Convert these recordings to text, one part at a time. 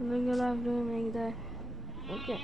Living your life doing that. Okay.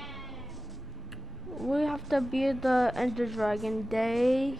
We have to beat the Ender Dragon Day.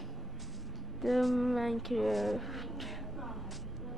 The Minecraft.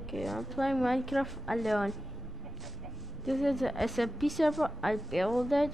Okay, I'm playing Minecraft alone. This is a SMP server. I built it.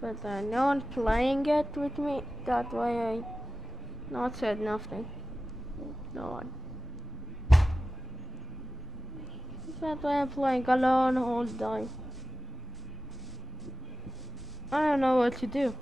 But uh, no one playing it with me. That way I not said nothing. No one. That way I'm playing alone all the time. I don't know what to do.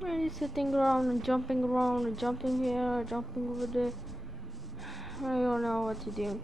Really sitting around and jumping around and jumping here, jumping over there. I don't know what to do.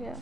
Yeah.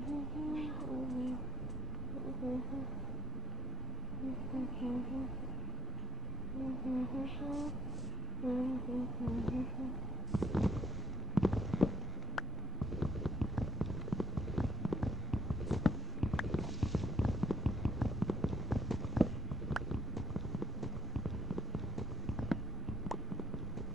Mm-hmm.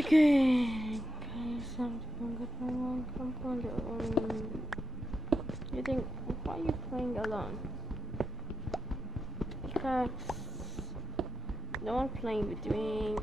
Um, you think why are you playing alone? Because no one playing with me.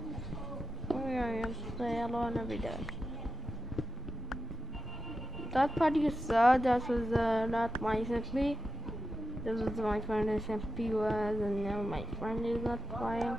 Oh yeah, I play alone every day. That part you saw, that was uh, not my SMP. This was my friend SMP was, and now my friend is not playing.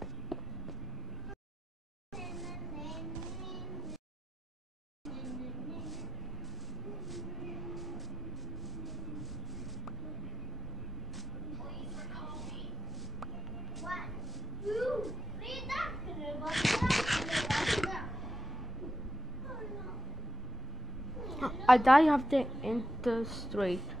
I die of the interstate. Oh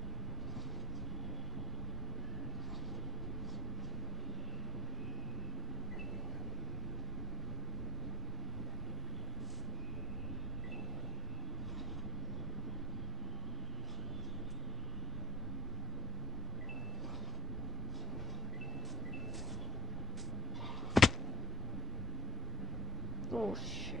shit.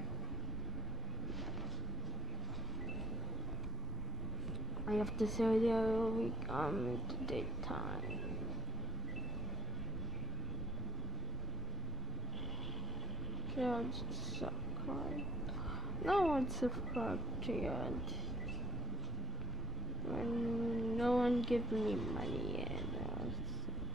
I have to say the other week um the daytime. Just subscribe. No one subscribed to yet. And no one give me money yet.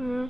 Hmm.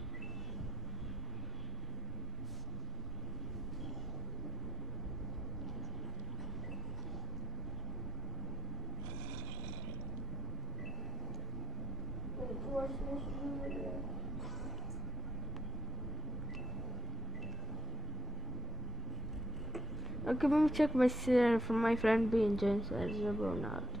Okay, let me check my serial from my friend being James as a Ronald.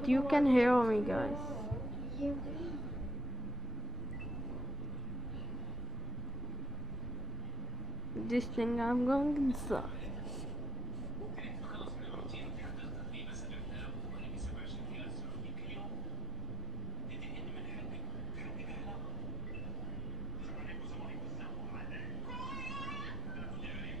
But you can hear me, guys. This thing I'm going inside.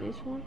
This one?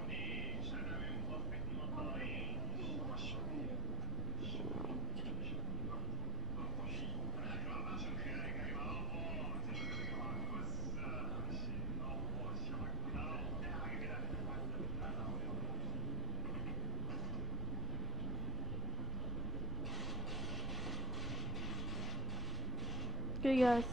Okay guys.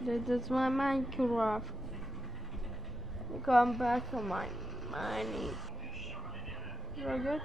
This is my Minecraft. Come back to my money. Very good.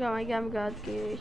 Oh my god, god, gosh.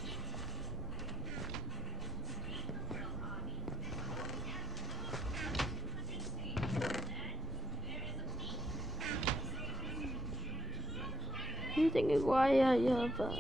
You think why I have uh,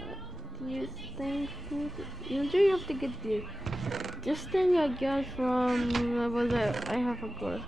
you think usually you have to get this thing I got from uh, was I I have a ghost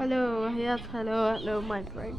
Hello, yes, hello, hello, my friend.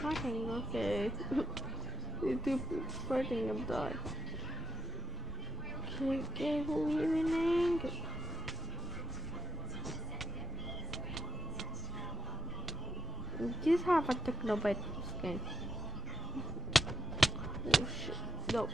Fucking okay. YouTube is and die. Okay, okay, evening. Just have a Technoblade skin. Oh shit. No.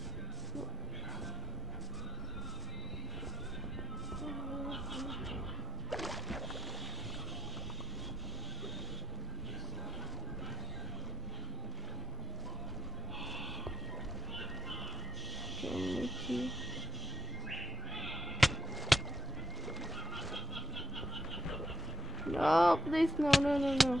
No, please, no, no, no, no.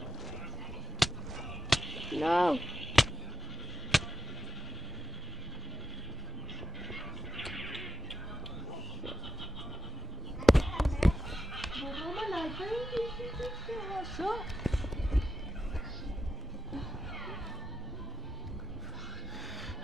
No.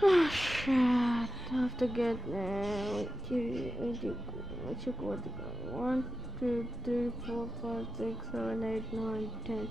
Oh shit. I have to get uh, wait, two, wait, two, what to go. Two, three, four, five, six, seven, eight, nine, ten.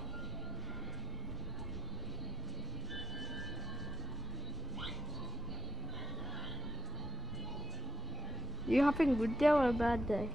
You having a good day or a bad day?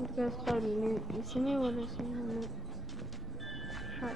You guys called me. You me? What is? Hi.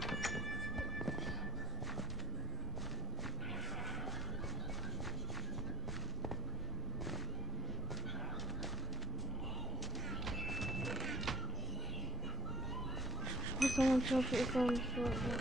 Oh, someone shot me. Shot me.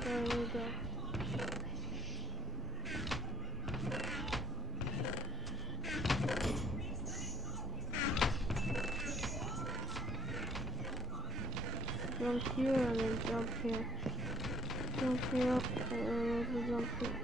There we go. Jump here and then jump here. Jump here and then jump here.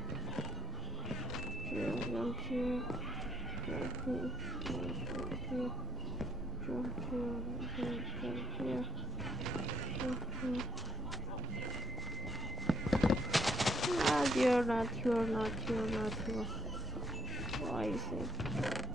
Here, jump here. Jump here. Jump here. Jump here. then Jump here. Jump here. Ah, you're not, you're not, you're not, you're Why is it?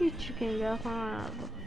Hiç çıkınca falan aldım.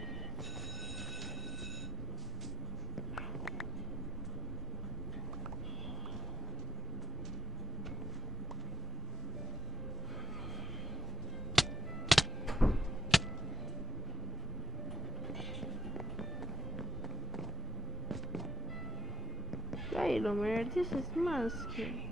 This is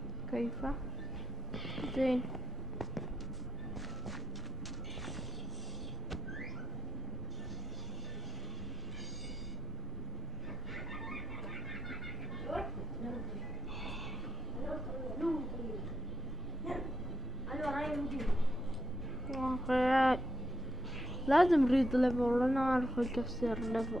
لازم ريد ليفل أنا أعرف كيف تصير ليفل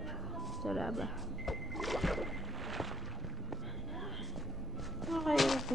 تلعبه. غيرت.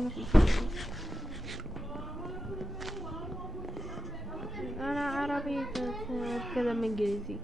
أنا عربي اتكلم إنجليزي.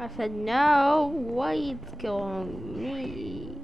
I said no, why it's killing me?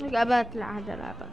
لعبات العادة لعبات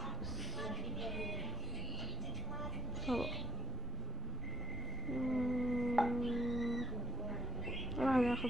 راح ناخذ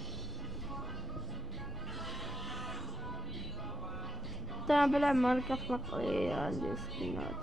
أنا بلعب ماينكرافت مقضي عندي سكنات.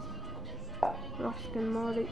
روح سكن مالي.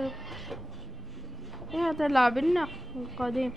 اوه هذا ايه هذا لاعبنا القديم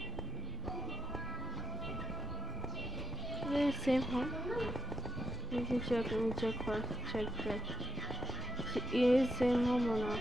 زي السيم هون You can check, let me check first, check, check. Is same home or not?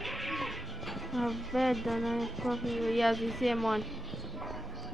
I've bet and I probably, yes, the same one.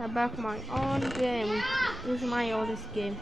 I back my own game. This is my oldest game.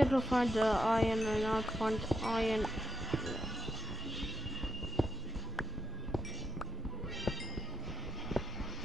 here to find the iron and not find iron.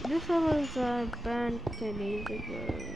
This was a band 10 years ago.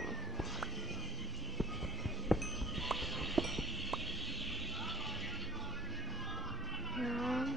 نعم.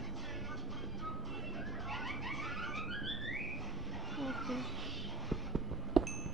اوكي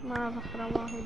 ما فكرة واحد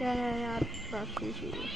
yeah, yeah, yeah, that's you.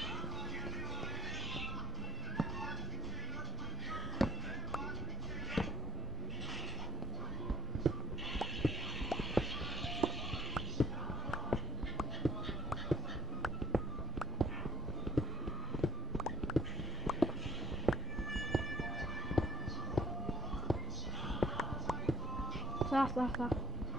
Stop, stop, stop.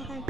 这还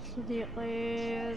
صديقي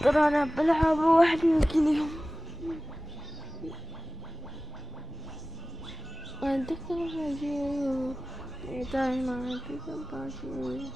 ترى أنا بلعب وحدي كل يوم عندك يجي دايما في كباشي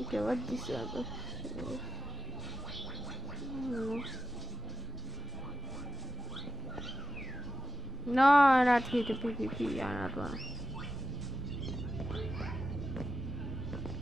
Okay, what this other? No, not hit the PvP, yeah, not one.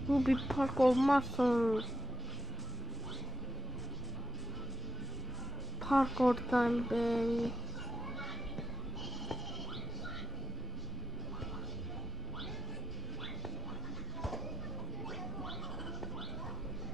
Ruby parkour muscle. Parkour time, baby.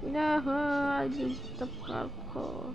No, I did the parkour.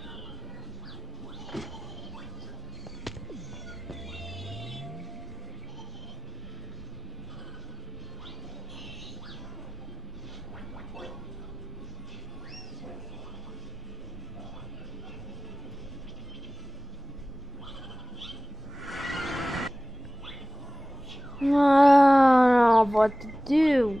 I don't know what to do.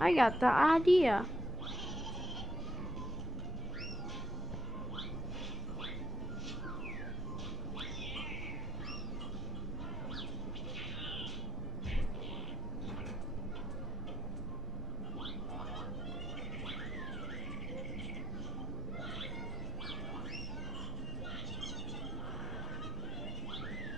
I got the idea.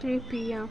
Three p.m.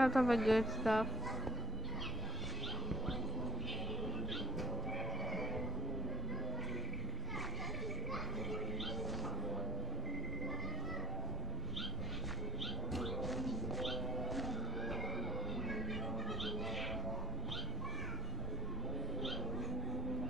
You're not have a good stuff.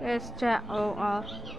S J O R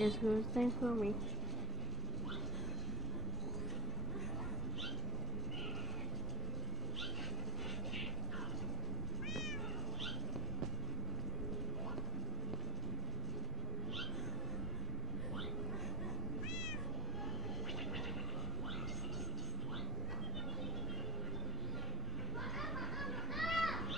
Just good thing for me.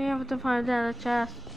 me able to find out a chest.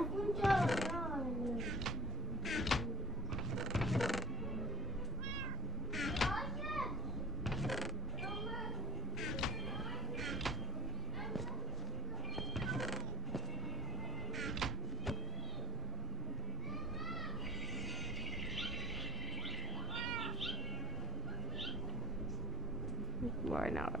Why not?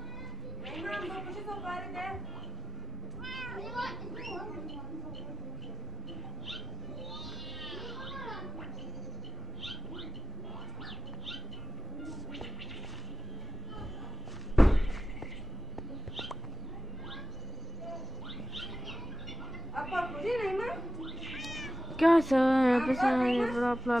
Ah,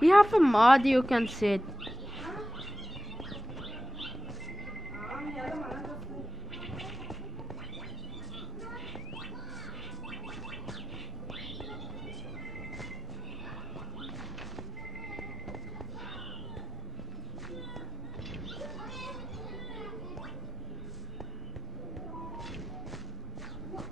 we have a mod you can sit.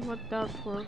Know what that's for.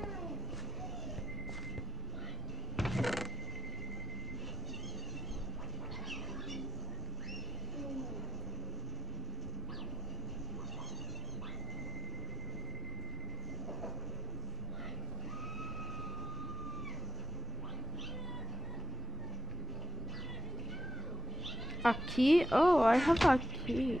A key? Oh, I have a key.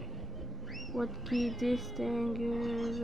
What key this thing is?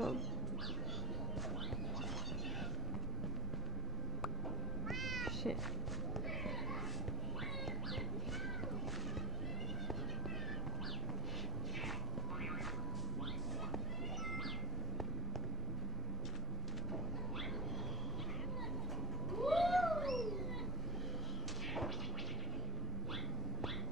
Shit.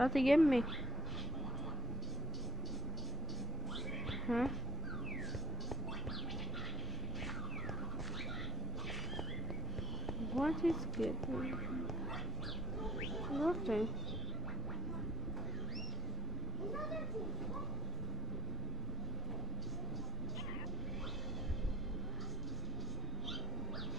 About to get me. Huh? What is getting? Nothing.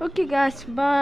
Okay guys, bye.